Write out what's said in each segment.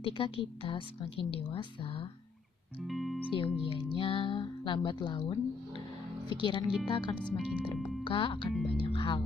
Ketika kita semakin dewasa, siogianya lambat laun, pikiran kita akan semakin terbuka akan banyak hal.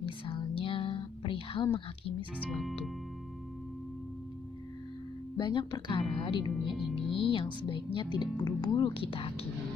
Misalnya, perihal menghakimi sesuatu. Banyak perkara di dunia ini yang sebaiknya tidak buru-buru kita hakimi.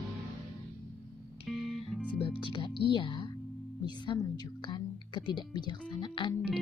Sebab jika ia bisa menunjukkan ketidakbijaksanaan diri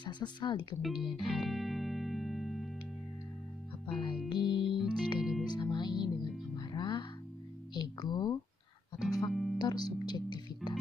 rasa sesal di kemudian hari. Apalagi jika dibersamai dengan amarah, ego, atau faktor subjektivitas.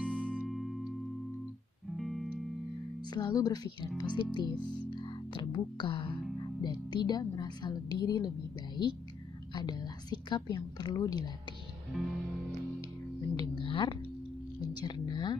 Selalu berpikiran positif, terbuka, dan tidak merasa diri lebih baik adalah sikap yang perlu dilatih. Mendengar, mencerna,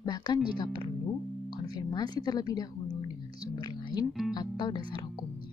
Bahkan jika perlu, konfirmasi terlebih dahulu dengan sumber lain atau dasar hukumnya.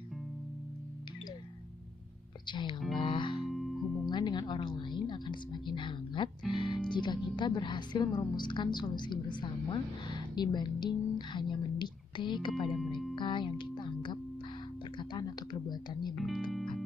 Percayalah, hubungan dengan orang lain akan semakin hangat jika kita berhasil merumuskan solusi bersama dibanding hanya mendikte kepada mereka yang kita anggap perkataan atau perbuatannya belum tepat.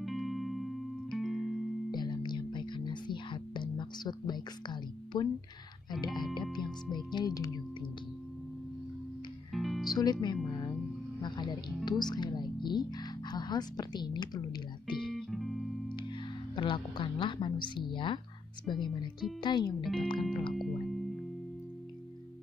Dalam menyampaikan nasihat dan maksud baik sekalipun, ada adab sebaiknya dijunjung tinggi. Sulit memang, maka dari itu sekali lagi hal-hal seperti ini perlu dilatih. Perlakukanlah manusia sebagaimana kita yang mendapatkan perlakuan.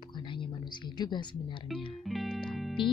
Bukan hanya manusia juga sebenarnya, tetapi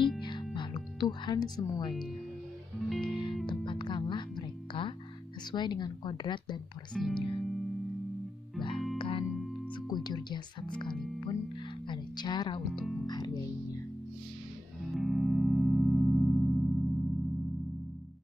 makhluk Tuhan semuanya. Tempatkanlah mereka sesuai dengan kodrat dan porsinya. Bahkan sekujur jasad sekalipun ada cara untuk